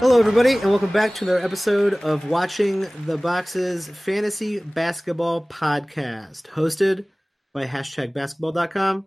Hello, everybody, and welcome back to another episode of Watching the Boxes Fantasy Basketball Podcast, hosted by hashtag basketball.com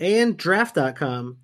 and draft.com,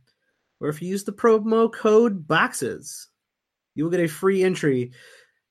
where if you use the promo code BOXES, you will get a free entry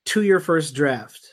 to your first draft.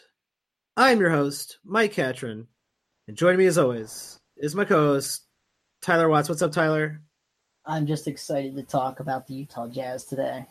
I'm your host, Mike Catron, and joining me as always is my co host, Tyler Watts. What's up, Tyler? I'm just excited to talk about the Utah Jazz today.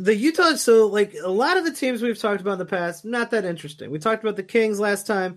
The Utah, so like a lot of the teams we've talked about in the past, not that interesting. We talked about the Kings last time.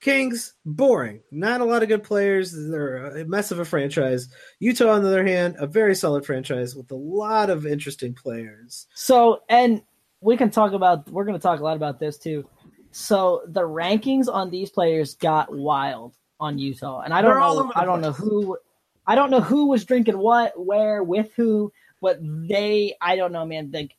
Kings, boring. Not a lot of good players. They're a mess of a franchise. Utah, on the other hand, a very solid franchise with a lot of interesting players. So, and we can talk about, we're going to talk a lot about this too. So, the rankings on these players got wild on Utah. And I don't They're know, I don't know who, I don't know who was drinking what, where, with who, but they, I don't know, man. Like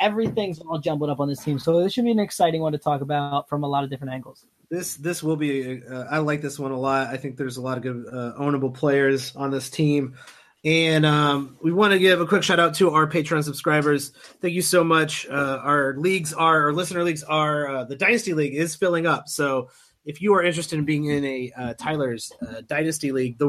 everything's all jumbled up on this team. So, this should be an exciting one to talk about from a lot of different angles. This this will be. Uh, I like this one a lot. I think there's a lot of good uh, ownable players on this team, and um, we want to give a quick shout out to our Patreon subscribers. Thank you so much. Uh, our leagues are our listener leagues are uh, the Dynasty League is filling up. So if you are interested in being in a uh, Tyler's uh, Dynasty League, the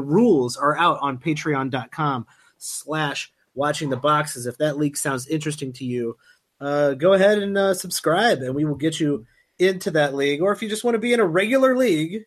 rules are out on Patreon.com/slash Watching the Boxes. If that league sounds interesting to you, uh, go ahead and uh, subscribe, and we will get you into that league, or if you just want to be in a regular league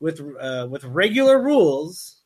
with uh, with regular rules,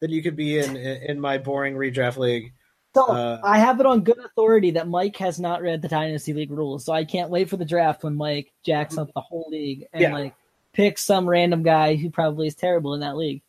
then you could be in in my boring redraft league. So Uh, I have it on good authority that Mike has not read the Dynasty League rules, so I can't wait for the draft when Mike jacks up the whole league and Yeah. like picks some random guy who probably is terrible in that league.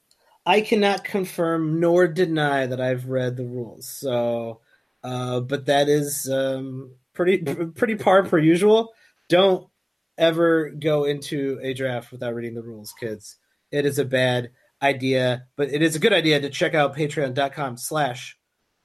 I cannot confirm nor deny that I've read the rules. So, uh, but that is um, pretty pretty par per usual. Don't ever go into a draft without reading the rules, kids. It is a bad idea, but it is a good idea to check out patreon.com slash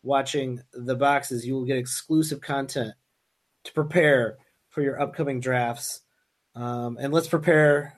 watching the boxes. You will get exclusive content to prepare for your upcoming drafts. Um, and let's prepare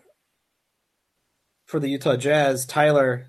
for the Utah Jazz. Tyler,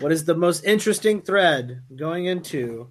what is the most interesting thread going into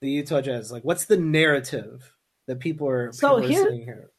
the Utah Jazz? Like, what's the narrative that people are, So people are here- seeing here?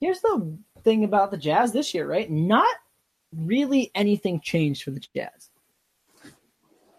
Here's the thing about the Jazz this year, right? Not really anything changed for the Jazz.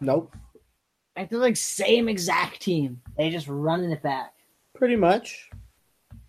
Nope, Like they're like same exact team. They just running it back. pretty much.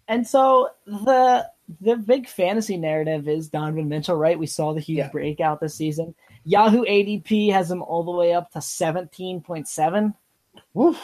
And so the the big fantasy narrative is Donovan Mitchell, right? We saw the huge Yeah. breakout this season. Yahoo ADP has him all the way up to 17.7, Woof.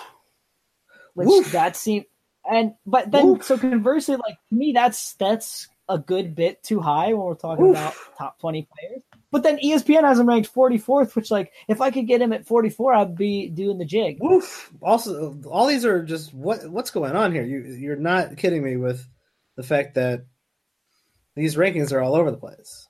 which Woof. that seemed and but then Woof. so conversely, like to me, that's that's a good bit too high when we're talking about top 20 players. But then ESPN has him ranked 44th, which like if I could get him at 44, I'd be doing the jig. Woof. Also, all these are just what what's going on here. You you're not kidding me with the fact that these rankings are all over the place.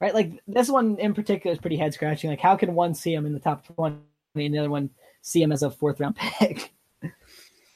Right? Like this one in particular is pretty head scratching. Like, how can one see him in the top twenty and the other one see him as a fourth round pick?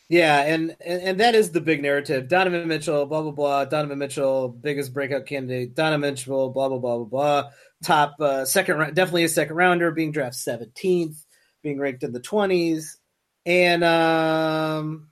Yeah, and, and and that is the big narrative. Donovan Mitchell, blah blah blah. Donovan Mitchell, biggest breakout candidate. Donovan Mitchell, blah blah blah blah blah. Top uh, second, round, definitely a second rounder, being drafted seventeenth, being ranked in the twenties. And um,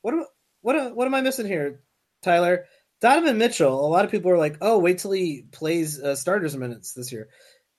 what am what am, what am I missing here, Tyler? Donovan Mitchell. A lot of people are like, "Oh, wait till he plays uh, starters minutes this year."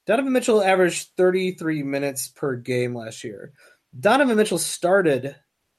Donovan Mitchell averaged 33 minutes per game last year. Donovan Mitchell started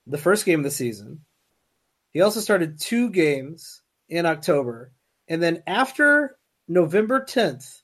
the first game of the season. He also started two games in October. And then after November 10th,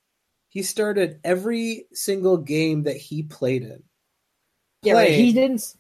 he started every single game that he played in. Yeah, right. He didn't.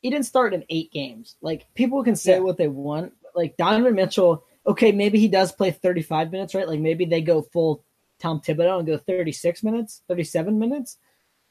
He didn't start in eight games. Like people can say Yeah. what they want. Like Donovan Mitchell, okay, maybe he does play thirty five minutes, right? Like maybe they go full Tom Thibodeau and go thirty six minutes, thirty seven minutes.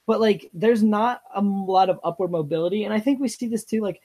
But like, there's not a lot of upward mobility, and I think we see this too. Like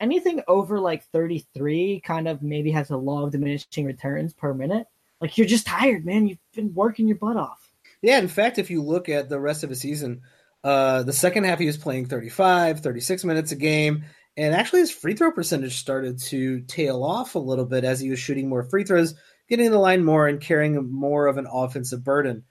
anything over like thirty three, kind of maybe has a law of diminishing returns per minute. Like you're just tired, man. You've been working your butt off. Yeah, in fact, if you look at the rest of the season, uh, the second half he was playing 35, 36 minutes a game. And actually, his free throw percentage started to tail off a little bit as he was shooting more free throws, getting in the line more, and carrying more of an offensive burden.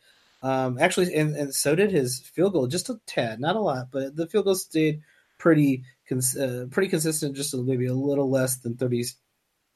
Um, actually, and, and so did his field goal, just a tad, not a lot, but the field goal stayed pretty cons- uh, pretty consistent, just a- maybe a little less than 30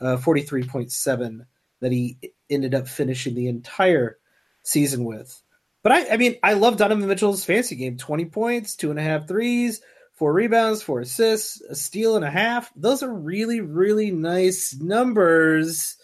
uh, 43.7 that he ended up finishing the entire season with. But I, I mean, I love Donovan Mitchell's fancy game 20 points, two and a half threes, four rebounds, four assists, a steal and a half. Those are really, really nice numbers.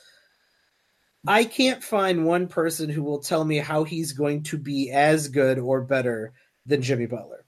I can't find one person who will tell me how he's going to be as good or better than Jimmy Butler.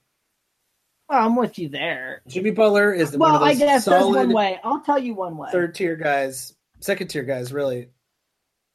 Well, I'm with you there. Jimmy Butler is the well, one of I guess solid one way. I'll tell you one way. third tier guys, second tier guys, really.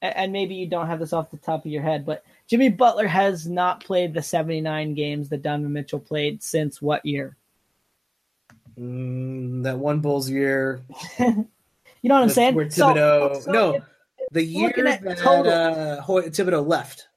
And maybe you don't have this off the top of your head, but Jimmy Butler has not played the 79 games that Donovan Mitchell played since what year? Mm, that one Bulls year, You know what I'm saying? where So- Thibodeau- so no. if- the year that total- uh, Thibodeau left.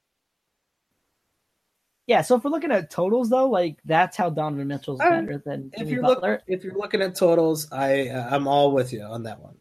yeah. So if we're looking at totals, though, like that's how Donovan Mitchell's Uh, better than If Jimmy you're look, Butler. if you're looking at totals, I uh, I'm all with you on that one.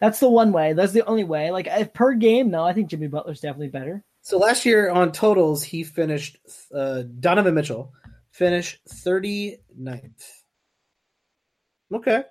That's the one way. That's the only way. Like if per game, though, I think Jimmy Butler's definitely better. So last year on totals, he finished uh, Donovan Mitchell finished 39th. Okay.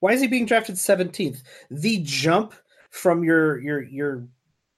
Why is he being drafted 17th? The jump from your your your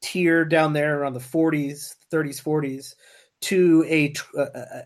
tier down there around the 40s, 30s, 40s to a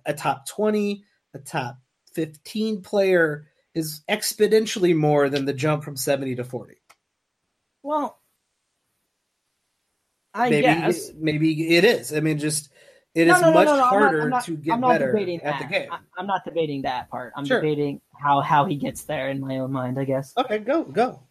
a top 20, a top 15 player is exponentially more than the jump from 70 to 40. Well, I maybe guess. maybe it is. I mean, just it is No, no, no, much no, no, I'm not- harder I'm not- to get I'm not better debating at that. the game. I, I'm not debating that part. I'm Sure. debating how how he gets there in my own mind. I guess. Okay, go go.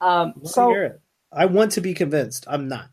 Um. Let So. I want to be convinced. I'm not.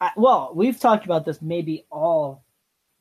I, well, we've talked about this maybe all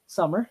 summer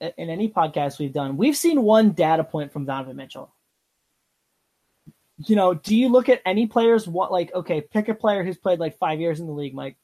in any podcast we've done. We've seen one data point from Donovan Mitchell. You know, do you look at any players? What like okay, pick a player who's played like five years in the league, Mike.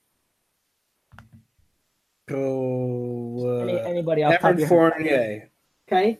Go. Any, Uh, anybody off the top of Evan your? Fournier. Okay.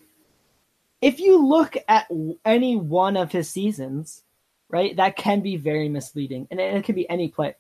If you look at any one of his seasons, right, that can be very misleading, and it, it could be any player,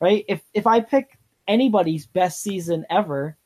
right? If if I pick anybody's best season ever,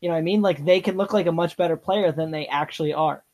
you know what I mean? Like they can look like a much better player than they actually are.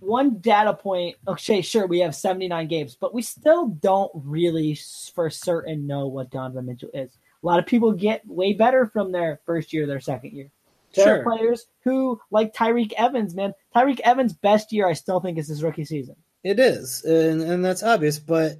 One data point, okay, sure, we have 79 games, but we still don't really for certain know what Donovan Mitchell is. A lot of people get way better from their first year, their second year. There Sure. are players who, like Tyreke Evans, man. Tyreke Evans' best year, I still think, is his rookie season. It is, and and that's obvious. But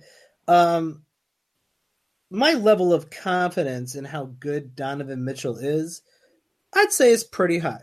um, my level of confidence in how good Donovan Mitchell is, I'd say is pretty high.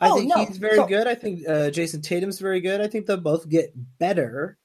I Oh, think no. he's very So- good. I think uh, Jayson Tatum's very good. I think they'll both get better.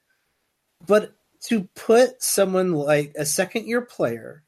But to put someone like a second year player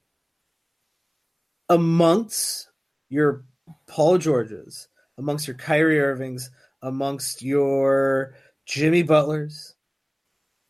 amongst your Paul Georges, amongst your Kyrie Irvings, amongst your Jimmy Butlers,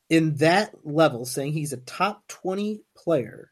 in that level, saying he's a top 20 player,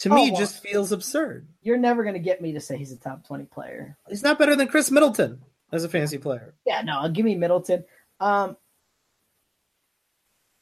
to Oh, me, well- just feels absurd. You're never going to get me to say he's a top 20 player. He's not better than Khris Middleton as a fantasy player. Yeah, no, I'll give me Middleton. Um,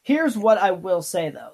here's what I will say though.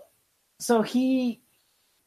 So he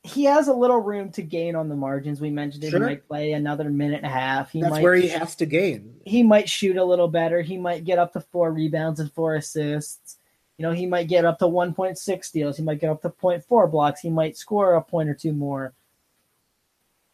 he has a little room to gain on the margins. We mentioned it. Sure. He might play another minute and a half. He That's might where he has to gain. he might shoot a little better. He might get up to four rebounds and four assists. You know, he might get up to 1.6 steals. He might get up to 0.4 blocks. He might score a point or two more.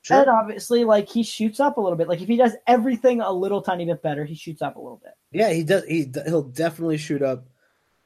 Sure. And obviously, like he shoots up a little bit. Like if he does everything a little tiny bit better, he shoots up a little bit. Yeah, he does. He he'll definitely shoot up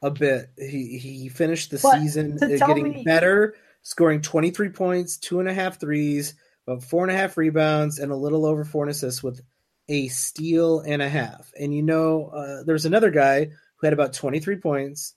a bit. He he finished the But season uh, getting me- better, scoring twenty three points, two and a half threes, about four and a half rebounds, and a little over four assists with a steal and a half. And you know, uh, there's another guy who had about twenty three points,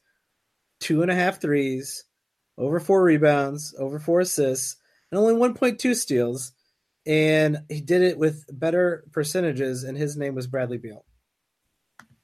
two and a half threes, over four rebounds, over four assists, and only one point two steals. And he did it with better percentages, and his name was Bradley Beal.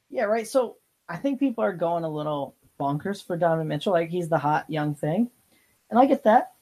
Yeah, right. So I think people are going a little bonkers for Donovan Mitchell. Like he's the hot young thing. And I get that.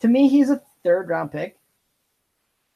To me, he's a third round pick.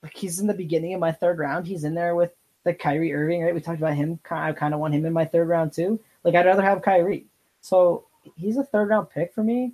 Like he's in the beginning of my third round. He's in there with the Kyrie Irving, right? We talked about him. I kind of want him in my third round too. Like I'd rather have Kyrie. So he's a third round pick for me.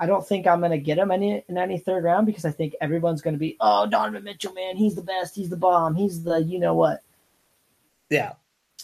I don't think I'm gonna get him any in any third round because I think everyone's gonna be, oh Donovan Mitchell, man, he's the best, he's the bomb, he's the you know what. Yeah,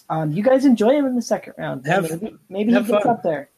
Um, you guys enjoy him in the second round. Have- maybe maybe he gets fun. up there.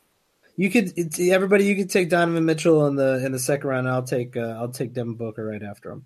You could everybody. You could take Donovan Mitchell in the in the second round. I'll take uh, I'll take Devin Booker right after him.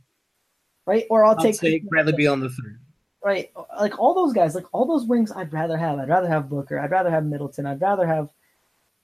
right? Or I'll, I'll take, take Bradley Beal in the third. right? Like all those guys, like all those wings, I'd rather have. I'd rather have Booker. I'd rather have Middleton. I'd rather have.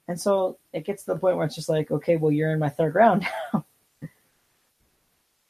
And so it gets to the point where it's just like, okay, well, you're in my third round. now.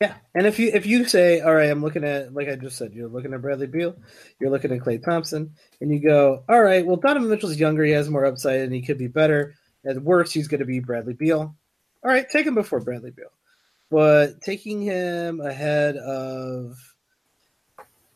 Yeah, and if you if you say, all right, I'm looking at like I just said, you're looking at Bradley Beal, you're looking at Klay Thompson, and you go, all right, well, Donovan Mitchell's younger, he has more upside, and he could be better. At worst, he's going to be Bradley Beal. All right, take him before Bradley Beal, but taking him ahead of,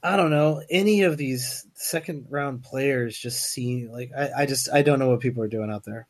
I don't know, any of these second round players just seem like I, I just I don't know what people are doing out there.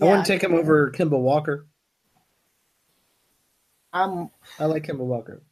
I Yeah, wouldn't take him over Kemba Walker. I'm, I like Kemba Walker.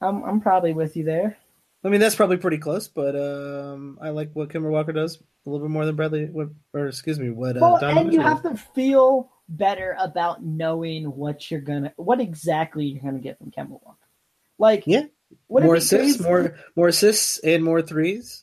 I'm, I'm probably with you there. I mean, that's probably pretty close, but um, I like what Kemba Walker does a little bit more than Bradley, what, or excuse me, what uh, well, Donovan and you have to feel better about knowing what you're gonna, what exactly you're gonna get from Kemba Walker. Like, Yeah. would more assists, crazy- more more assists, and more threes.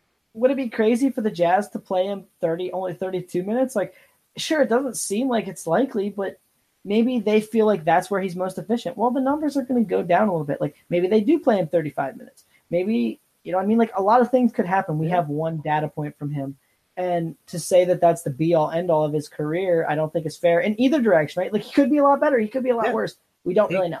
would it be crazy for the Jazz to play him 30 only 32 minutes? Like sure it doesn't seem like it's likely, but maybe they feel like that's where he's most efficient. Well, the numbers are going to go down a little bit. Like maybe they do play him 35 minutes. Maybe you know I mean like a lot of things could happen. We Yeah. have one data point from him and to say that that's the be all end all of his career, I don't think is fair in either direction, right? Like he could be a lot better, he could be a lot Yeah. worse. We don't He- really know.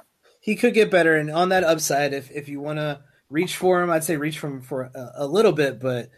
He could get better, and on that upside, if if you want to reach for him, I'd say reach for him for a, a little bit, but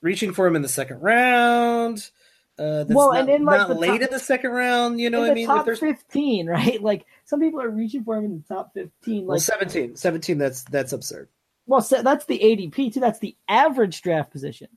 reaching for him in the second round. Uh, that's Well, not, and in, like, not the late top- in the second round, you know what the I mean? top Like there's 15, right? Like some people are reaching for him in the top 15 well, like 17, 17, That's that's absurd. Well, so that's the ADP too. That's the average draft position.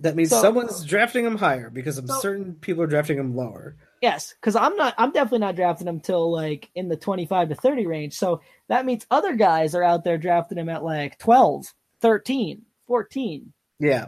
That means So- someone's drafting him higher because I'm So- certain people are drafting him lower. Yes, because I'm not. I'm definitely not drafting him till like in the 25 to 30 range. So that means other guys are out there drafting him at like 12, 13, 14. Yeah.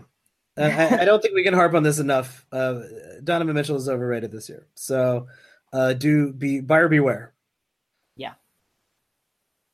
Uh, I, I don't think we can harp on this enough. Uh, Donovan Mitchell is overrated this year. So uh, do be buyer beware.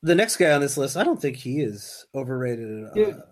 The next guy on this list, I don't think he is overrated. Uh, Dude, over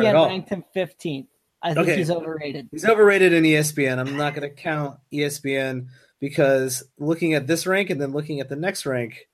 at ESPN all. ranked him 15th. I think Okay. he's overrated. He's overrated in ESPN. I'm not going to count ESPN because looking at this rank and then looking at the next rank,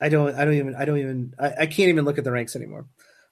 I don't, I don't even, I don't even, I, I can't even look at the ranks anymore.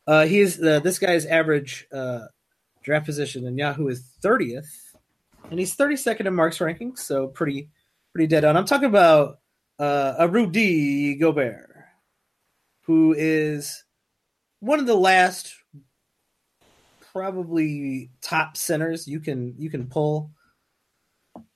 Uh, he is uh, this guy's average uh, draft position in Yahoo is 30th, and he's 32nd in Mark's rankings, so pretty, pretty dead on. I'm talking about uh, a Rudy Gobert, who is one of the last probably top centers you can you can pull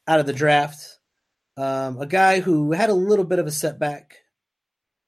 out of the draft. Um, a guy who had a little bit of a setback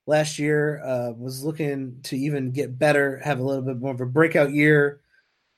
last year uh, was looking to even get better, have a little bit more of a breakout year,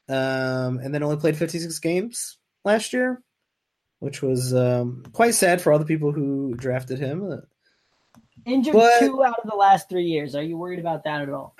um, and then only played 56 games last year, which was um, quite sad for all the people who drafted him. Injured But- two out of the last three years. Are you worried about that at all?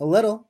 a little,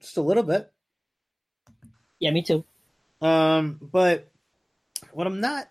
just a little bit. Yeah, me too. Um, but what I'm not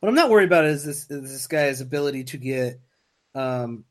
what I'm not worried about is this is this guy's ability to get um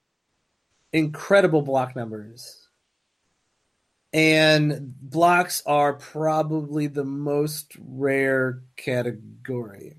incredible block numbers. And blocks are probably the most rare category.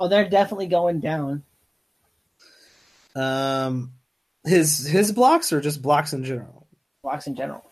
Oh, they're definitely going down. Um his his blocks are just blocks in general. Blocks in general.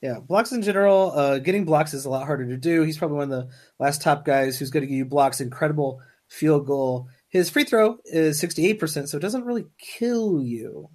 Yeah, blocks in general. Uh, getting blocks is a lot harder to do. He's probably one of the last top guys who's going to give you blocks. Incredible field goal. His free throw is sixty eight percent, so it doesn't really kill you.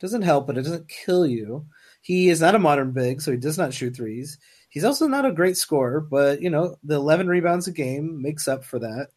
Doesn't help, but it doesn't kill you. He is not a modern big, so he does not shoot threes. He's also not a great scorer, but you know the eleven rebounds a game makes up for that,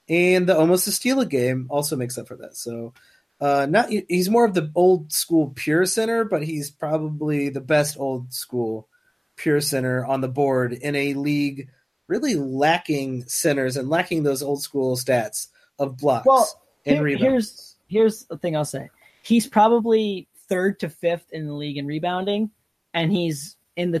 and the almost a steal a game also makes up for that. So uh, not he's more of the old school pure center, but he's probably the best old school pure center on the board in a league really lacking centers and lacking those old school stats of blocks Well, and Here- rebounds. here's here's the thing I'll say. He's probably third to fifth in the league in rebounding, and he's in the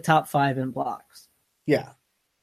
top five in blocks. yeah,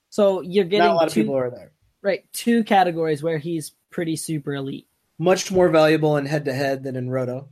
So you're getting not a lot of two, people are there. right two categories where he's pretty super elite. Much more valuable in head to head than in roto,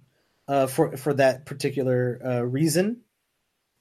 uh, for for that particular uh, reason.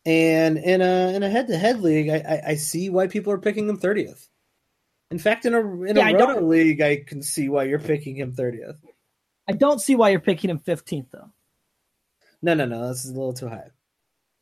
And in a in a head to head league, I, I, I see why people are picking him thirtieth. In fact, in a in Yeah, a roto league, I can see why you're picking him thirtieth. I don't see why you're picking him 15th though. No, no, no. This is a little too high.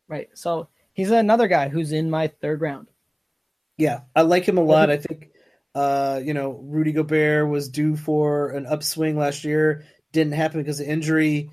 Right. So he's another guy who's in my third round. Yeah, I like him a lot. I think, uh, you know, Rudy Gobert was due for an upswing last year. Didn't happen because of injury.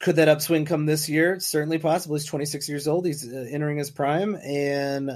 Could that upswing come this year? Certainly possible. He's 26 years old. He's uh, entering his prime, and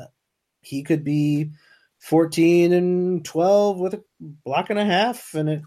he could be 14 and 12 with a block and a half, and it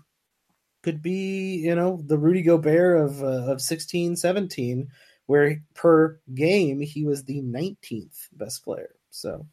could be, you know, the Rudy Gobert of uh, of 16, 17, where per game he was the 19th best player. So.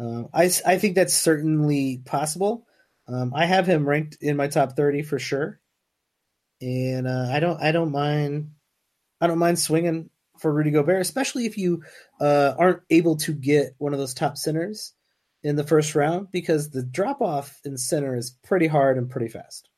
Uh, I, I think that's certainly possible. Um, I have him ranked in my top thirty for sure, and uh, I don't I don't mind I don't mind swinging for Rudy Gobert, especially if you uh, aren't able to get one of those top centers in the first round because the drop off in center is pretty hard and pretty fast.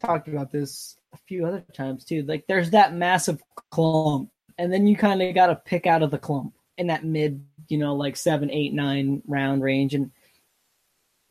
Talked about this a few other times too. Like there's that massive clump, and then you kind of got to pick out of the clump in that mid, you know, like seven, eight, nine round range, and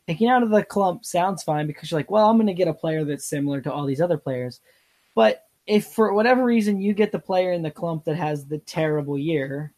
picking out of the clump sounds fine because you're like, well, I'm going to get a player that's similar to all these other players. But if for whatever reason you get the player in the clump that has the terrible year,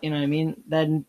you know what I mean? Then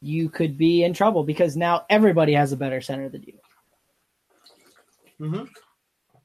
you could be in trouble because now everybody has a better center than you. Mm-hmm.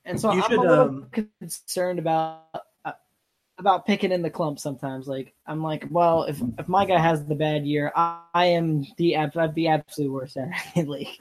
And so You I'm should, a little um, concerned about about picking in the clump sometimes. Like I'm like, well, if if my guy has the bad year, I, I am the I'd be absolute worst in the league.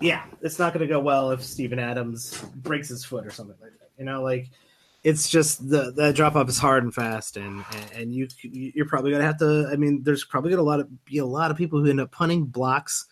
Yeah, it's not going to go well if Steven Adams breaks his foot or something like that. You know, like it's just the the drop off is hard and fast, and and, you you're probably going to have to. I mean, there's probably going to a lot of be a lot of people who end up punting blocks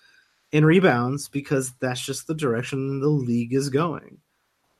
and rebounds because that's just the direction the league is going.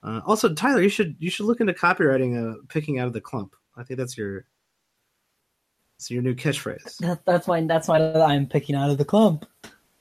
Uh, also, Tyler, you should you should look into copywriting uh, picking out of the clump. I think that's your it's your new catchphrase. That, that's why that's why I'm picking out of the clump.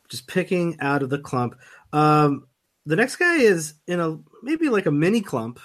just picking out of the clump. Um, the next guy is in a maybe like a mini clump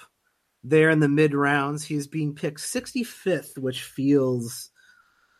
there in the mid rounds. He's being picked 65th, which feels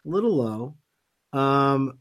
a little low. Um,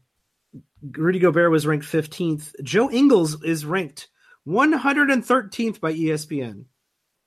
Rudy Gobert was ranked 15th. Joe Ingles is ranked 113th by ESPN.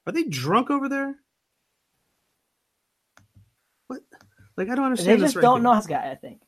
Are they drunk over there? What? Like I don't understand. They just this don't know this guy. I think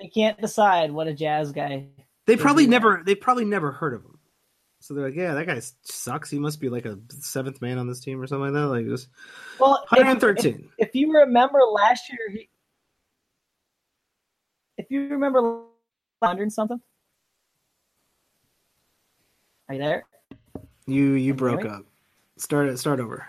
they can't decide what a jazz guy. They probably never they probably never heard of him. So they're like, yeah, that guy sucks. He must be like a seventh man on this team or something like that. Like just Well, 113. If, if you remember last year, he, if you remember, hundred something. Are you there? You you broke up. Start it. Start over.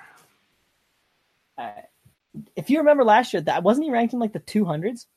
All right. If you remember last year, that wasn't he ranked in like the two hundreds?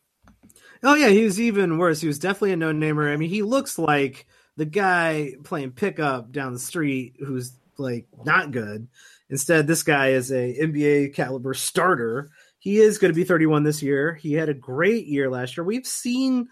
Oh yeah, he was even worse. He was definitely a no namer. I mean, he looks like the guy playing pickup down the street who's like not good. Instead, this guy is a NBA caliber starter. He is going to be 31 this year. He had a great year last year. We've seen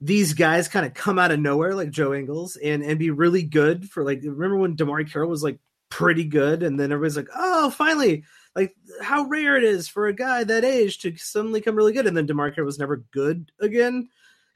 these guys kind of come out of nowhere, like Joe Ingles, and and be really good for like. Remember when DeMarre Carroll was like pretty good, and then everybody's like, "Oh, finally!" Like how rare it is for a guy that age to suddenly come really good, and then Carroll was never good again.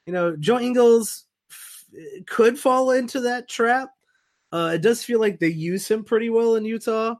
You know, Joe Ingles f- could fall into that trap. Uh, it does feel like they use him pretty well in Utah,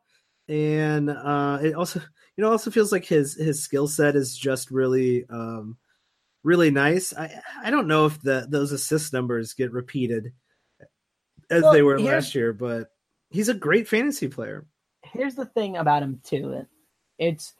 and uh, it also, you know, also feels like his his skill set is just really, um, really nice. I I don't know if the those assist numbers get repeated as Well, they were last year, but he's a great fantasy player. Here's the thing about him too. It's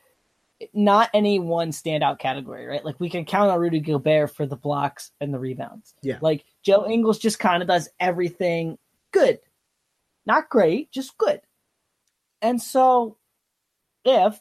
not any one standout category, right? Like we can count on Rudy Gobert for the blocks and the rebounds. Yeah. Like Joe Ingles just kind of does everything good. Not great, just good. And so if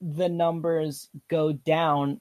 the numbers go down,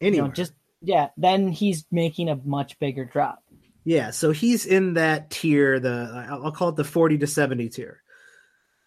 Anyway, you know, just yeah, then he's making a much bigger drop. Yeah, so he's in that tier, the I'll I'll call it the 40 to 70 tier.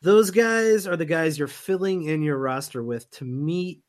Those guys are the guys you're filling in your roster with to meet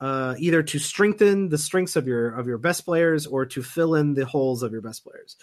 uh, either to strengthen the strengths of your of your best players or to fill in the holes of your best players.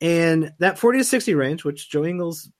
And that 40 to 60 range, which Joe Ingles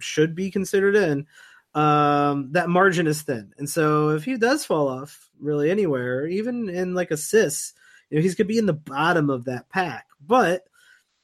should be considered in, um, that margin is thin. And so if he does fall off really anywhere, even in like assists, you know, he's gonna be in the bottom of that pack. But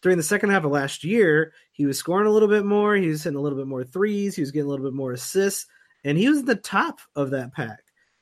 during the second half of last year, he was scoring a little bit more. He was hitting a little bit more threes. He was getting a little bit more assists, and he was in the top of that pack.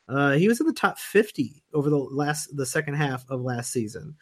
Uh, he was in the top 50 over the last the second half of last season.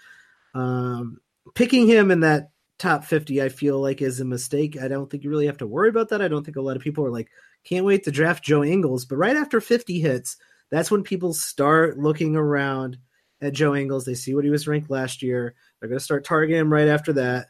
Um, picking him in that top 50, I feel like is a mistake. I don't think you really have to worry about that. I don't think a lot of people are like, can't wait to draft Joe Ingles. But right after 50 hits, that's when people start looking around at Joe Ingles. They see what he was ranked last year. They're going to start targeting him right after that.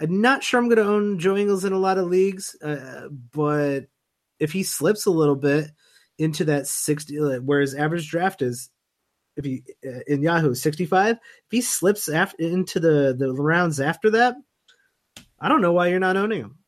I'm not sure I'm going to own Joe Ingles in a lot of leagues, uh, but if he slips a little bit into that 60, where his average draft is, if he uh, in Yahoo 65, if he slips after, into the the rounds after that, I don't know why you're not owning him.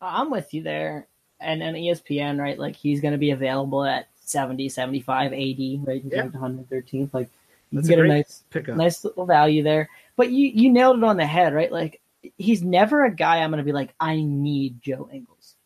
I'm with you there. And then ESPN, right? Like he's going to be available at 70, 75, 80, right? Yeah. 113th. Like That's can get a, a nice pickup. nice little value there. But you you nailed it on the head, right? Like he's never a guy I'm going to be like, I need Joe Ingles.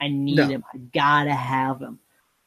I need no. him. I gotta have him.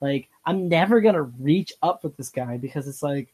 Like I'm never gonna reach up with this guy because it's like,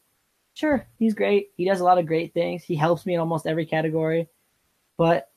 sure, he's great. He does a lot of great things. He helps me in almost every category. But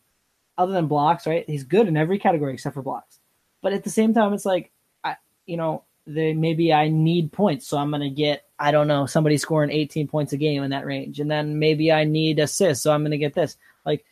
other than blocks, right? He's good in every category except for blocks. But at the same time, it's like, I, you know, the, maybe I need points, so I'm gonna get I don't know somebody scoring 18 points a game in that range, and then maybe I need assists, so I'm gonna get this. Like,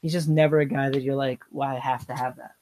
he's just never a guy that you're like, well, I have to have that.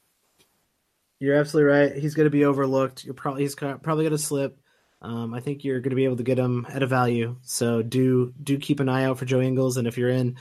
You're absolutely right. He's going to be overlooked. You're probably he's probably going to slip. Um, I think you're going to be able to get him at a value. So do do keep an eye out for Joe Ingles, and if you're in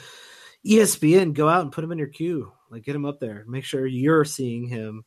ESPN, go out and put him in your queue. Like get him up there. Make sure you're seeing him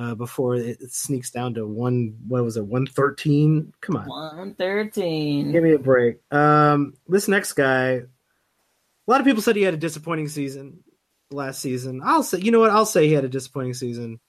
uh, before it, it, sneaks down to one. What was it? One thirteen. Come on, one thirteen. Give me a break. Um, this next guy. A lot of people said he had a disappointing season last season. I'll say, you know what? I'll say he had a disappointing season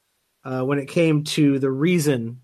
uh, when it came to the reason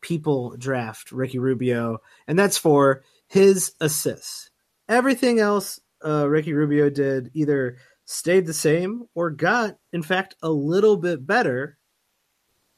people draft Ricky Rubio, and that's for his assists. Everything else uh, Ricky Rubio did either stayed the same or got, in fact, a little bit better,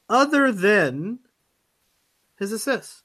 other than his assists.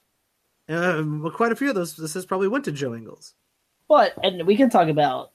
Um, quite a few of those assists probably went to Joe Ingles. But and we can talk about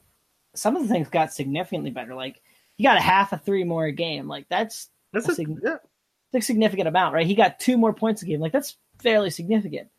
some of the things got significantly better. Like he got a half a three more a game. Like that's that's a, a sig- yeah a significant amount, right? He got two more points a game. Like that's fairly significant.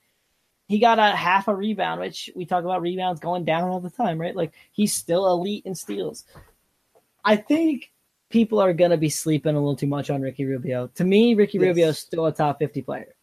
He got a half a rebound, which we talk about rebounds going down all the time, right? Like he's still elite in steals. I think people are going to be sleeping a little too much on Ricky Rubio. To me, Ricky yes. Rubio is still a top 50 player.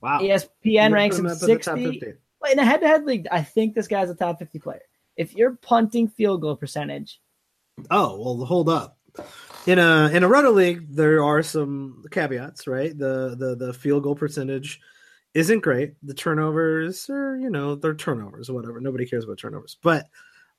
Wow. ESPN ranks him 60. In a head to head league, I think this guy's a top 50 player. If you're punting field goal percentage. Oh, well, hold up in a in a roto league, there are some caveats, right? The the the field goal percentage isn't great. The turnovers are, you know, they're turnovers or whatever. Nobody cares about turnovers. But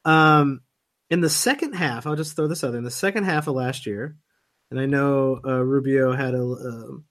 um in the second half, I'll just throw this out there. In the second half of last year, and I know uh, Rubio had a um,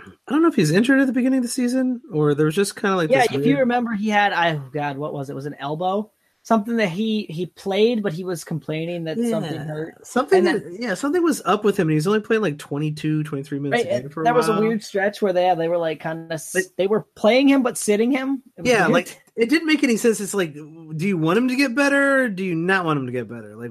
I don't know if he's injured at the beginning of the season or there was just kind of like yeah. If weird... you remember, he had I oh God, what was it? it was an elbow something that he he played, but he was complaining that yeah. something hurt. Something, that, yeah, something was up with him, and he was only playing like 22, 23 minutes. Right, that a was a weird stretch where they they were like kind of they were playing him but sitting him. Yeah, weird. like it didn't make any sense. It's like, do you want him to get better? or Do you not want him to get better? Like,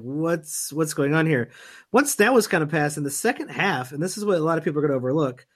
what's what's going on here? Once that was kind of passed in the second half, and this is what a lot of people are going to overlook.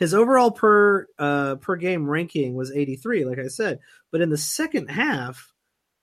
His overall per uh, per game ranking was 83, like I said, but in the second half,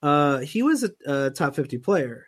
uh, he was a, a top 50 player.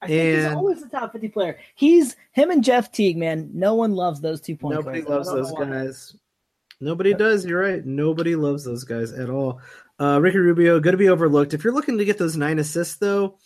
I think and he's always a top 50 player. He's him and Jeff Teague, man. No one loves those two points. Nobody loves those guys. Nobody does. You're right. Nobody loves those guys at all. Uh, Ricky Rubio, going to be overlooked. If you're looking to get those nine assists, though,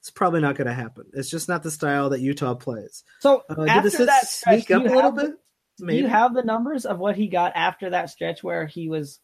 it's probably not going to happen. It's just not the style that Utah plays. So uh, after that stretch, sneak up a little bit? Maybe. Do you have the numbers of what he got after that stretch where he was?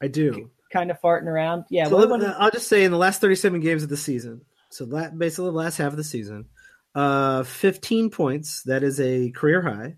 I do kind of farting around. Yeah. So what, I'll just say in the last 37 games of the season, so that basically the last half of the season, uh, 15 points. That is a career high.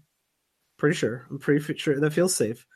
Pretty sure. I'm pretty sure that feels safe.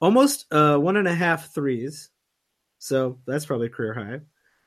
Almost uh, one and a half threes. So that's probably career high.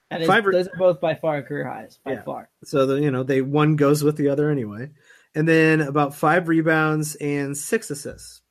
And Five, those are both by far career highs, by yeah. far. So the you know they one goes with the other anyway, and then about five rebounds and six assists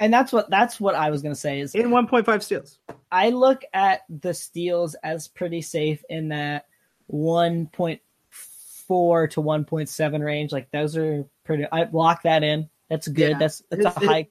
and that's what that's what I was gonna say is in 1.5 steals. I look at the steals as pretty safe in that 1.4 to 1.7 range. Like those are pretty. I lock that in. That's good. Yeah. That's that's a It's- it- high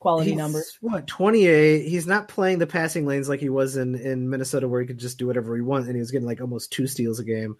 quality number. What twenty eight? He's not playing the passing lanes like he was in in Minnesota, where he could just do whatever he wants, and he was getting like almost two steals a game.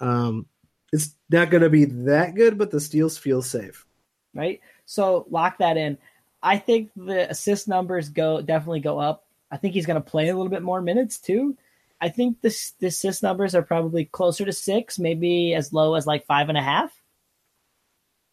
Um, it's not going to be that good, but the steals feel safe. right? So lock that in. I think the assist numbers go definitely go up. I think he's going to play a little bit more minutes too. I think this the assist numbers are probably closer to six, maybe as low as like five and a half.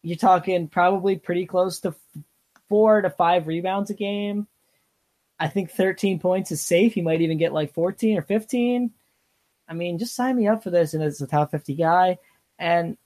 You're talking probably pretty close to four to five rebounds a game. I think 13 points is safe. He might even get like 14 or 15. I mean, just sign me up for this, and as a top 50 guy. And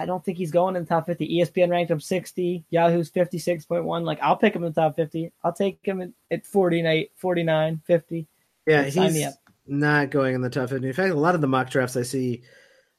I don't think he's going in the top 50. ESPN ranked him 60. Yahoo's 56.1. Like, I'll pick him in the top 50. I'll take him at, at 49, 49, 50. Yeah, he's not going in the top fifty. In fact, a lot of the mock drafts I see,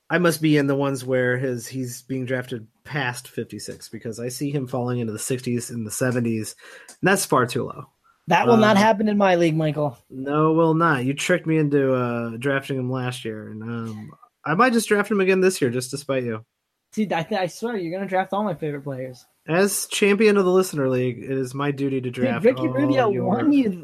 I must be in the ones where his he's being drafted past fifty six because I see him falling into the sixties and the seventies, and that's far too low. That will not Um, happen in my league, Michael. No, will not. You tricked me into uh, drafting him last year, and um, I might just draft him again this year, just to spite you. See, I, th- I swear you're going to draft all my favorite players. As champion of the listener league, it is my duty to Dude, draft. Ricky all Rubio your- won you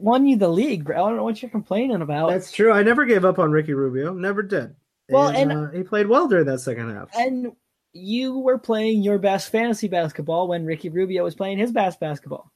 won you the league, bro. I don't know what you're complaining about. That's true. I never gave up on Ricky Rubio. Never did. Well, and- uh, he played well during that second half. and you were playing your best fantasy basketball when Ricky Rubio was playing his best basketball.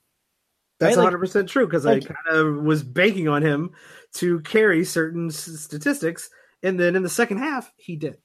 That's right, 100 percent true because like- I kind of was banking on him to carry certain s- statistics, and then in the second half, he did.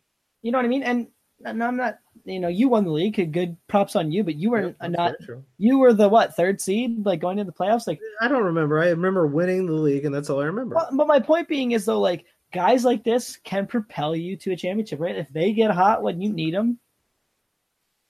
You know what I mean? And, and I'm not, you know, you won the league. Good props on you, but you were Yep, not. You were the what third seed, like going into the playoffs. Like, I don't remember. I remember winning the league, and that's all I remember. but, but my point being is though, like guys like this can propel you to a championship, right? If they get hot when you need them,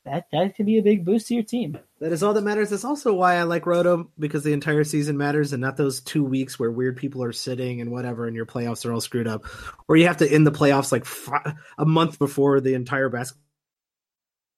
that that can be a big boost to your team. That is all that matters. That's also why I like Roto because the entire season matters and not those two weeks where weird people are sitting and whatever and your playoffs are all screwed up, or you have to end the playoffs like fi- a month before the entire basketball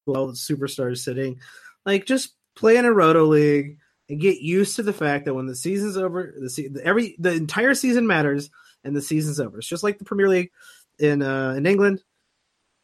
superstars sitting. Like just play in a Roto league and get used to the fact that when the season's over, the se- every the entire season matters and the season's over. It's just like the Premier League in uh, in England.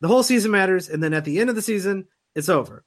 The whole season matters, and then at the end of the season, it's over.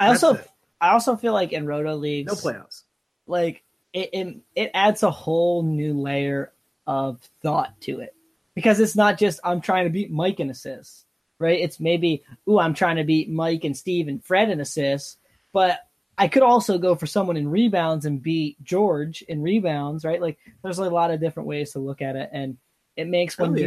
I That's also it. I also feel like in roto leagues, No playoffs. like it, it it adds a whole new layer of thought to it because it's not just I'm trying to beat Mike in assists, right? It's maybe ooh I'm trying to beat Mike and Steve and Fred in assists, but I could also go for someone in rebounds and beat George in rebounds, right? Like there's a lot of different ways to look at it, and it makes when Oh you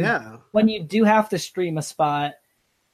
yeah. when you do have to stream a spot,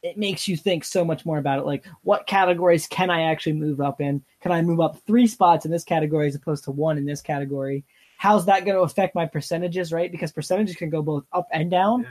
it makes you think so much more about it. Like, what categories can I actually move up in? Can I move up three spots in this category as opposed to one in this category? How's that going to affect my percentages, right? Because percentages can go both up and down. Yeah.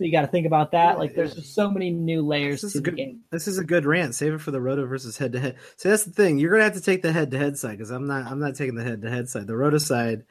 So you got to think about that. Like, there's just so many new layers This is to a the game. This is a good rant. Save it for the roto versus head to head. See, that's the thing. You're gonna have to take the head to head side because I'm not. I'm not taking the head to head side. The roto side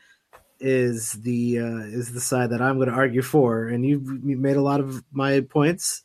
is the uh, is the side that I'm going to argue for, and you've you made a lot of my points.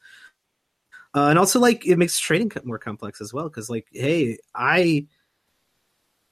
Uh, and also, like, it makes trading more complex as well because, like, hey, I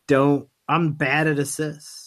don't. I'm bad at assists,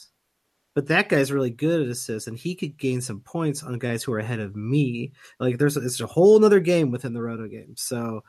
but that guy's really good at assists, and he could gain some points on guys who are ahead of me. Like, there's it's a whole other game within the roto game. So,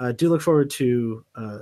uh, do look forward to uh,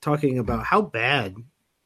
talking about how bad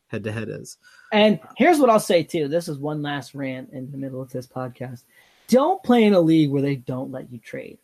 head to head is. And here's what I'll say too. This is one last rant in the middle of this podcast. Don't play in a league where they don't let you trade.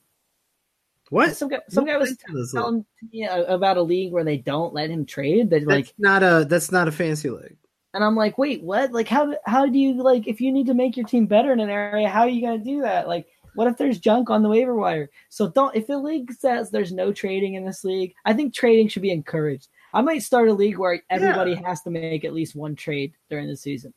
What? Some guy, some guy was Who plays in this league? telling me about a league where they don't let him trade. That like not a that's not a fancy league. And I'm like, wait, what? Like, how how do you like if you need to make your team better in an area? How are you gonna do that? Like, what if there's junk on the waiver wire? So don't. If the league says there's no trading in this league, I think trading should be encouraged. I might start a league where everybody has to make at least one trade during the season.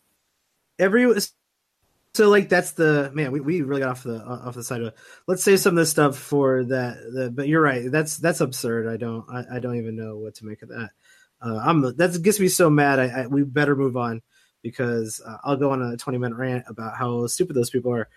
Every so like that's the man. We, we really got off the off the side of. it. Let's save some of this stuff for that. The, but you're right. That's that's absurd. I don't I, I don't even know what to make of that. Uh, I'm that gets me so mad. I, I we better move on because uh, I'll go on a 20 minute rant about how stupid those people are.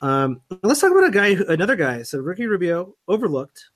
Um, let's talk about a guy, another guy. So Ricky Rubio overlooked.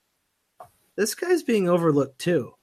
This guy's being overlooked too.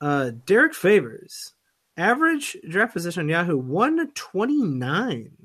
Uh, Derrick Favors, average draft position on Yahoo 129.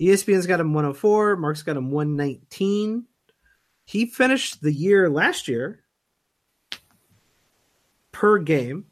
ESPN's got him 104. Mark's got him 119. he finished the year last year per game,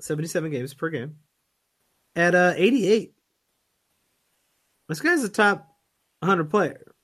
77 games per game, at uh, 88. This guy's a top 100 player,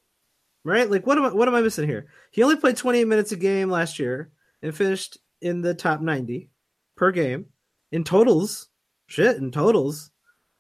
right? Like, what am I, what am I missing here? He only played 28 minutes a game last year and finished in the top 90 per game. In totals, shit, in totals,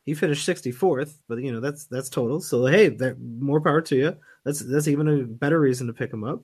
he finished 64th, but you know that's that's total. So hey, that more power to you. That's that's even a better reason to pick him up.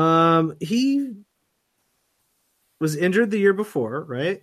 Um, he was injured the year before, right?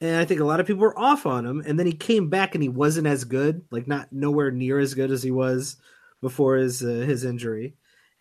And I think a lot of people were off on him, and then he came back and he wasn't as good, like not nowhere near as good as he was before his uh, his injury.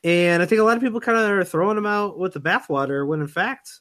And I think a lot of people kind of are throwing him out with the bathwater when in fact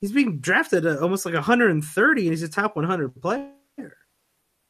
he's being drafted at almost like 130 and he's a top 100 player.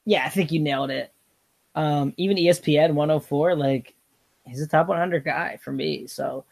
Yeah, I think you nailed it. Um, even ESPN 104, like he's a top 100 guy for me. So,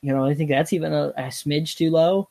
you know, I think that's even a, a smidge too low.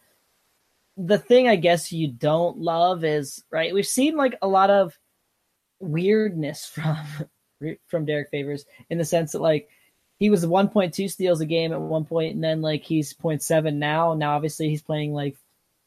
The thing I guess you don't love is right. We've seen like a lot of weirdness from from Derrick Favors in the sense that like he was 1.2 steals a game at one point, and then like he's 0.7 now. Now obviously he's playing like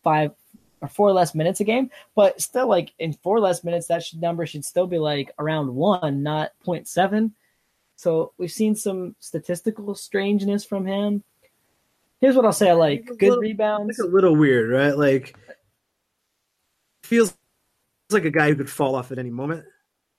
five or four less minutes a game, but still like in four less minutes, that should, number should still be like around one, not 0.7. So we've seen some statistical strangeness from him. Here's what I'll say: I like good little, rebounds. It's a little weird, right? Like feels like a guy who could fall off at any moment,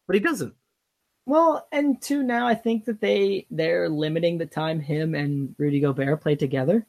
but he doesn't. Well, and two now, I think that they they're limiting the time him and Rudy Gobert play together.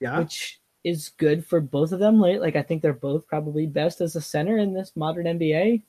Yeah, which is good for both of them. Right? Like I think they're both probably best as a center in this modern NBA.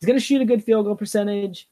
He's going to shoot a good field goal percentage.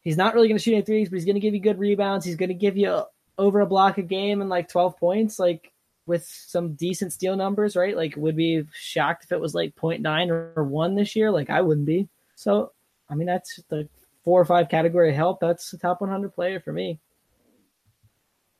He's not really going to shoot any threes, but he's going to give you good rebounds. He's going to give you over a block a game and like 12 points, like with some decent steal numbers, right? Like, would be shocked if it was like 0.9 or 1 this year. Like, I wouldn't be. So, I mean, that's the four or five category help. That's the top 100 player for me.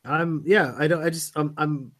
I'm, yeah, I don't, I just, I'm, I'm,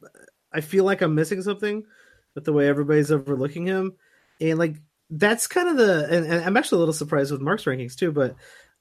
I feel like I'm missing something with the way everybody's overlooking him. And like, that's kind of the, and, and I'm actually a little surprised with Mark's rankings too, but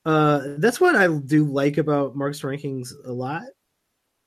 uh, that's what I do like about Mark's rankings a lot.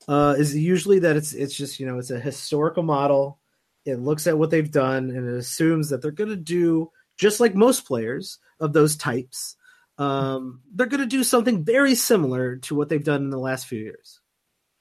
Uh, is usually that it's it's just you know it's a historical model. It looks at what they've done and it assumes that they're going to do just like most players of those types. Um, they're going to do something very similar to what they've done in the last few years.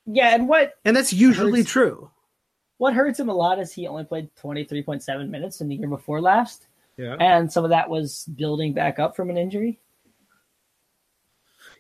Yeah, and what and that's usually hurts, true. What hurts him a lot is he only played twenty three point seven minutes in the year before last. Yeah, and some of that was building back up from an injury.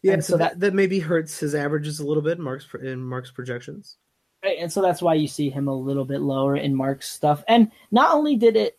Yeah, and so that, that maybe hurts his averages a little bit in Mark's in Mark's projections. Right, and so that's why you see him a little bit lower in Mark's stuff. And not only did it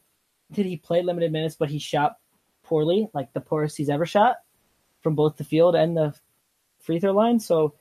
did he play limited minutes, but he shot poorly, like the poorest he's ever shot from both the field and the free throw line. So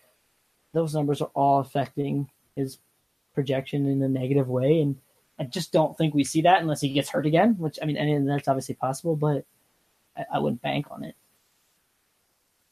those numbers are all affecting his projection in a negative way. And I just don't think we see that unless he gets hurt again, which I mean, and that's obviously possible, but I, I wouldn't bank on it.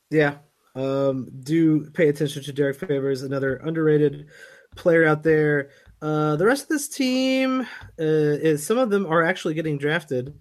Yeah, um, do pay attention to Derrick Favors, another underrated player out there. Uh, the rest of this team, uh, is, some of them are actually getting drafted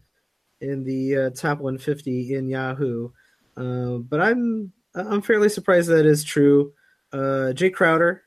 in the uh, top 150 in Yahoo, uh, but I'm I'm fairly surprised that is true. Uh, Jae Crowder,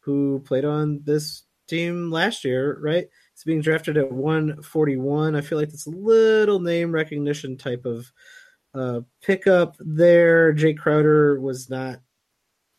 who played on this team last year, right? It's being drafted at 141. I feel like it's a little name recognition type of uh, pickup there. Jae Crowder was not,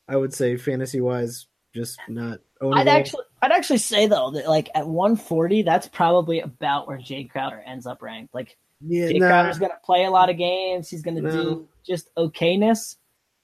I would say, fantasy wise, just not. Ownable. I'd actually, I'd actually say though that like at 140, that's probably about where Jae Crowder ends up ranked. Like, yeah, Jae nah. Crowder's gonna play a lot of games. He's gonna no. do just okayness,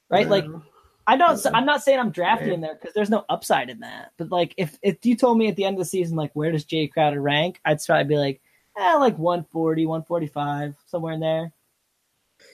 right? No. Like, I don't. I'm not saying I'm drafting in there because there's no upside in that. But like, if if you told me at the end of the season, like, where does Jae Crowder rank? I'd probably be like, eh, like 140, 145, somewhere in there.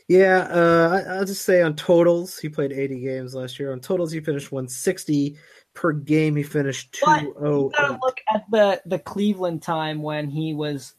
Yeah, uh, I, will just say on totals, he played 80 games last year. On totals, he finished 160 per game. He finished 208. gotta look at the the Cleveland time when he was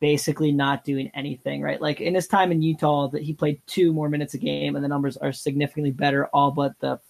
basically not doing anything, right? Like in his time in Utah, that he played two more minutes a game, and the numbers are significantly better, all but the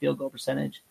field goal percentage.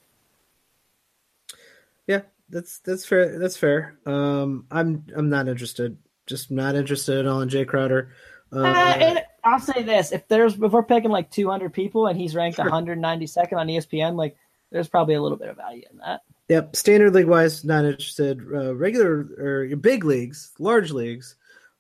Yeah, that's that's fair. That's fair. Um, I'm I'm not interested. Just not interested at all in Jae Crowder. Uh, uh, I'll say this: if there's if we're picking like 200 people and he's ranked sure. 192nd on ESPN, like there's probably a little bit of value in that. Yep, standard league wise, not interested. Uh, regular or big leagues, large leagues,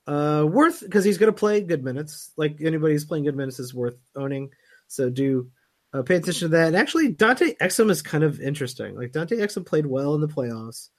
uh, worth because he's going to play good minutes. Like anybody who's playing good minutes is worth owning. So do uh, pay attention to that. And actually, Dante Exum is kind of interesting. Like Dante Exum played well in the playoffs.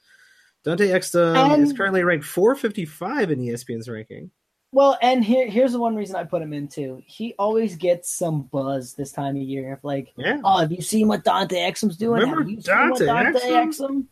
Dante Exum and, is currently ranked 455 in ESPN's ranking. Well, and here here's the one reason I put him in too. He always gets some buzz this time of year. If like, yeah. oh, have you seen what Dante Exum's doing? Remember have you Dante, seen what Dante Exum? Exum?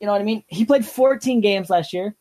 You know what I mean? He played 14 games last year.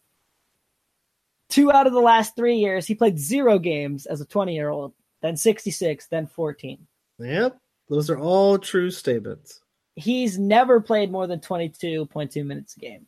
Two out of the last three years, he played zero games as a 20 year old, then 66, then 14. Yep. Those are all true statements. He's never played more than 22.2 minutes a game.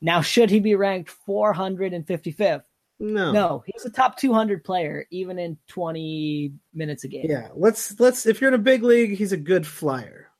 Now, should he be ranked 455th? No, no, he's a top 200 player, even in 20 minutes a game. Yeah, let's let's. If you're in a big league, he's a good flyer.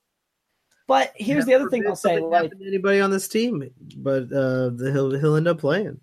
But here's the other thing I'll say: like anybody on this team, but uh, he'll he'll end up playing.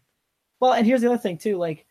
Well, and here's the other thing too: like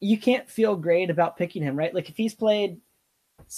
you can't feel great about picking him, right? Like if he's played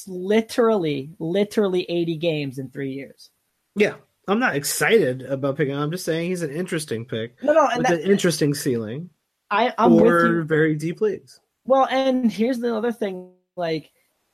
literally, literally 80 games in three years. Yeah, I'm not excited about picking. him. I'm just saying he's an interesting pick. No, no, with that, an interesting ceiling. I, I'm you. very deep leagues. Well, and here's the other thing: like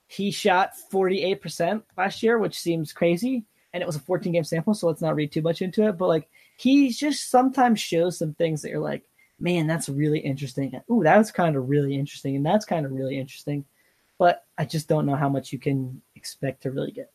he shot 48 percent last year, which seems crazy, and it was a 14 game sample, so let's not read too much into it. But like he just sometimes shows some things that you're like, man, that's really interesting. Ooh, that's kind of really interesting, and that's kind of really interesting. But I just don't know how much you can expect to really get.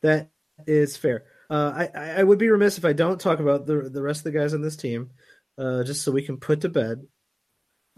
That is fair. Uh, I I would be remiss if I don't talk about the the rest of the guys on this team uh, just so we can put to bed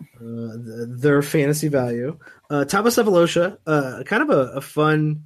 uh, their fantasy value. Uh, Thabo Sefolosha, uh, kind of a, a fun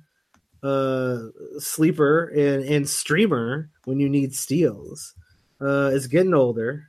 uh, sleeper and, and streamer when you need steals. Uh, is getting older.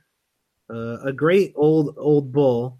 Uh, a great old old bull.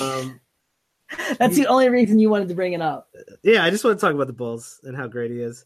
Um, That's he, the only reason you wanted to bring it up. Yeah, I just want to talk about the Bulls and how great he is.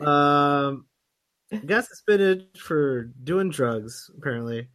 Um, got suspended for doing drugs apparently.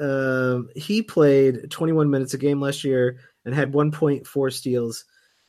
Uh, he played 21 minutes a game last year and had 1.4 steals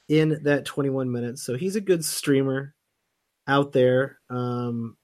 in that 21 minutes. So he's a good streamer out there. Um,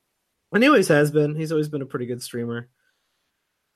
and he always has been. He's always been a pretty good streamer.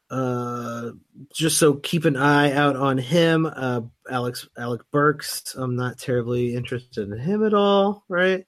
Uh, just so keep an eye out on him. Uh, Alex Alec Burks. I'm not terribly interested in him at all. Right.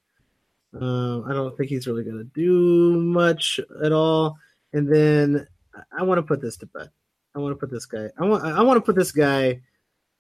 Um, I don't think he's really going to do much at all. And then I want to put this to bed. I want to put this guy. I want. I want to put this guy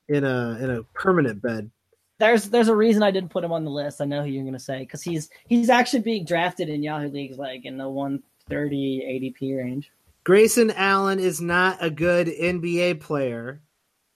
in a in a permanent bed. There's there's a reason I didn't put him on the list. I know who you're going to say because he's he's actually being drafted in Yahoo leagues like in the 130 ADP range. Grayson Allen is not a good NBA player,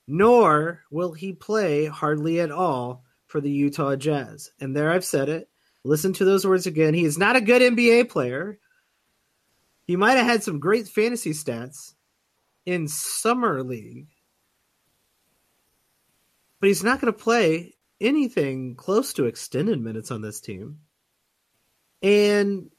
nor will he play hardly at all for the Utah Jazz. And there I've said it. Listen to those words again. He is not a good NBA player. He might have had some great fantasy stats in summer league, but he's not going to play anything close to extended minutes on this team. And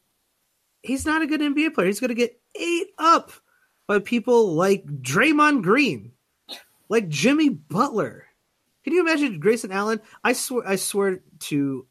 he's not a good NBA player. He's going to get ate up by people like Draymond Green, like Jimmy Butler. Can you imagine Grayson Allen? I swear, I swear to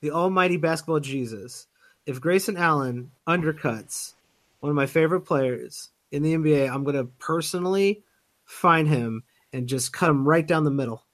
the Almighty Basketball Jesus, if Grayson Allen undercuts one of my favorite players in the NBA. I'm going to personally find him and just cut him right down the middle.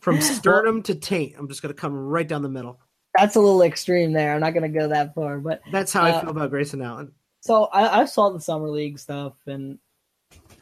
From sternum to taint, I'm just going to come right down the middle. That's a little extreme there. I'm not going to go that far, but that's how uh, I feel about Grayson Allen. So I, I, saw the summer league stuff and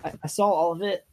I, I saw all of it.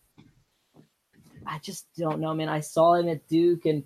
I just don't know, man. I saw him at Duke and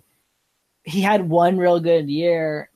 he had one real good year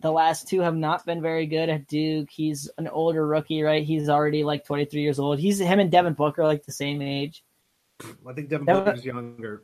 the last two have not been very good at Duke. He's an older rookie, right? He's already like 23 years old. He's him and Devin Booker like the same age. I think Devin, Devin Booker is younger.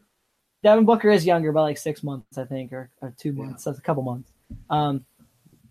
Devin Booker is younger by like six months, I think, or, or two months. Yeah. That's a couple months. Um,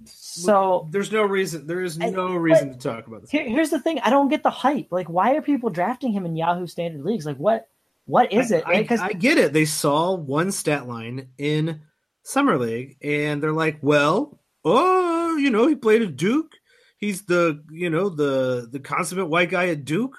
so there's no reason. There is no reason to talk about this. Here, here's the thing: I don't get the hype. Like, why are people drafting him in Yahoo standard leagues? Like, what? What is it? Because I, I, I get it. They saw one stat line in summer league, and they're like, "Well, oh, you know, he played at Duke. He's the, you know, the the consummate white guy at Duke.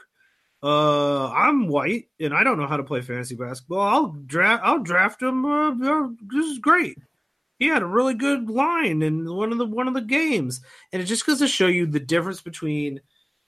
Uh, I'm white and I don't know how to play fantasy basketball. I'll draft. I'll draft him. Uh, uh, this is great. he had a really good line in one of the one of the games, and it just goes to show you the difference between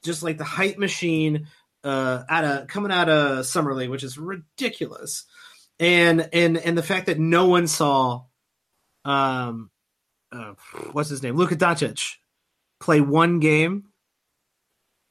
just like the hype machine uh, out of coming out of summer league, which is ridiculous, and and and the fact that no one saw, um, uh, what's his name, Luka Doncic, play one game.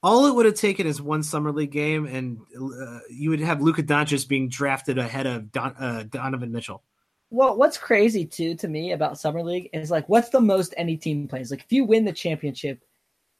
All it would have taken is one summer league game, and uh, you would have Luka Doncic being drafted ahead of Don, uh, Donovan Mitchell. Well, what's crazy too to me about summer league is like, what's the most any team plays? Like, if you win the championship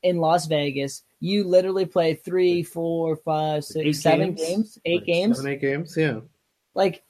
in Las Vegas, you literally play three, four, five, six, eight seven games, games eight like games, seven, eight games, yeah. Like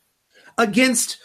against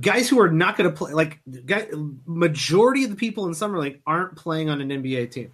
guys who are not going to play. Like, guy, majority of the people in summer league aren't playing on an NBA team.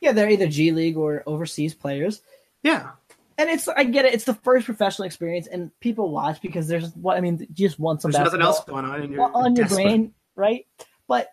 Yeah, they're either G League or overseas players. Yeah. And it's I get it. It's the first professional experience, and people watch because there's what I mean. You just want some there's nothing else going on in your on your brain, right? But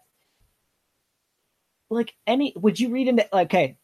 like any, would you read into like, okay,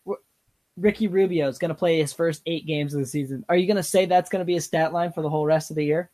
Ricky Rubio is going to play his first eight games of the season? Are you going to say that's going to be a stat line for the whole rest of the year?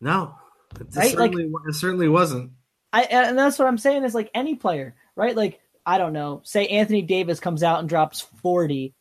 No, it, right? certainly, like, it certainly wasn't. I and that's what I'm saying is like any player, right? Like I don't know, say Anthony Davis comes out and drops 40.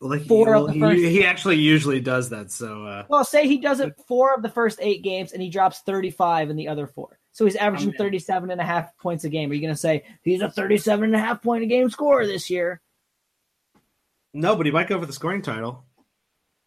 Well, four well, of the first, he, he, actually usually does that. So, uh, well, say he does it four of the first eight games and he drops 35 in the other four. So he's averaging 37 and a half points a game. Are you going to say he's a 37 and a half point a game scorer this year? No, but he might go for the scoring title.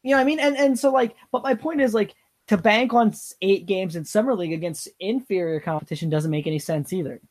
You know what I mean? And and so like, but my point is like to bank on eight games in summer league against inferior competition doesn't make any sense either.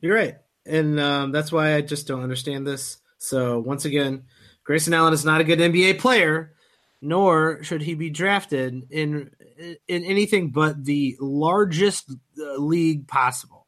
You're right, and um, that's why I just don't understand this. So once again, Grayson Allen is not a good NBA player, nor should he be drafted in in anything but the largest uh, league possible.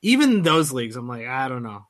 Even those leagues, I'm like, I don't know.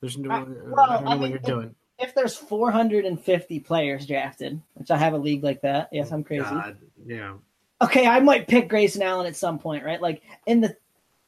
There's no, I, well, I don't know I mean, what you're doing. If there's 450 players drafted, which I have a league like that, yes, I'm crazy. God, yeah. Okay, I might pick Grayson Allen at some point, right? Like in the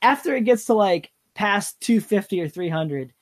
after it gets to like past 250 or 300,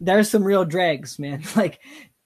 there's some real dregs, man. Like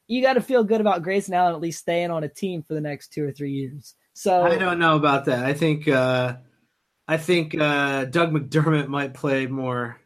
you got to feel good about Grayson Allen at least staying on a team for the next two or three years. So I don't know about that. I think uh, I think uh, Doug McDermott might play more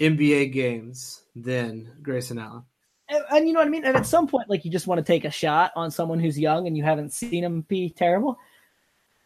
NBA games than Grayson Allen. And, and, you know what I mean. And at some point, like you just want to take a shot on someone who's young and you haven't seen him be terrible.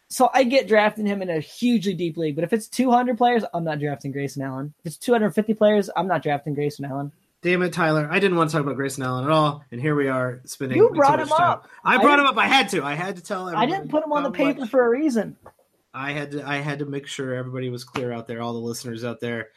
So I get drafting him in a hugely deep league. But if it's 200 players, I'm not drafting Grayson Allen. If it's 250 players, I'm not drafting Grayson Allen. Damn it, Tyler! I didn't want to talk about Grayson Allen at all, and here we are spending. You brought him up. I brought I him up. I had to. I had to tell everybody. I didn't put him on the paper much. for a reason. I had to. I had to make sure everybody was clear out there, all the listeners out there,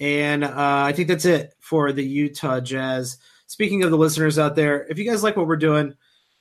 and uh, I think that's it for the Utah Jazz. Speaking of the listeners out there, if you guys like what we're doing,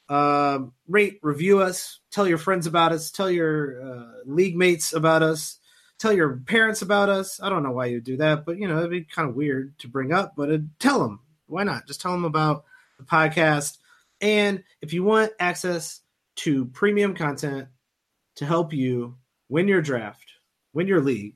um, rate, review us, tell your friends about us, tell your uh, league mates about us tell your parents about us. I don't know why you do that, but you know, it'd be kind of weird to bring up, but tell them. Why not? Just tell them about the podcast. And if you want access to premium content to help you win your draft, win your league,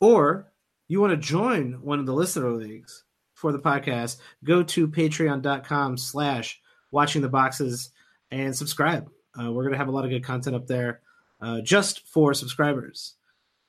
or you want to join one of the listener leagues for the podcast, go to patreon.com slash watching the boxes and subscribe. Uh, we're going to have a lot of good content up there uh, just for subscribers.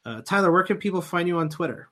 Uh, Tyler, where can people find you on Twitter?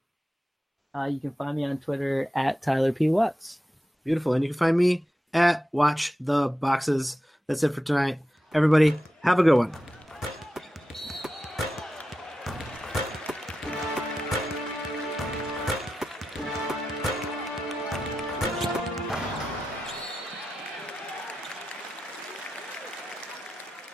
Uh, you can find me on Twitter at Tyler P. Watts. Beautiful. And you can find me at Watch the Boxes. That's it for tonight. Everybody, have a good one.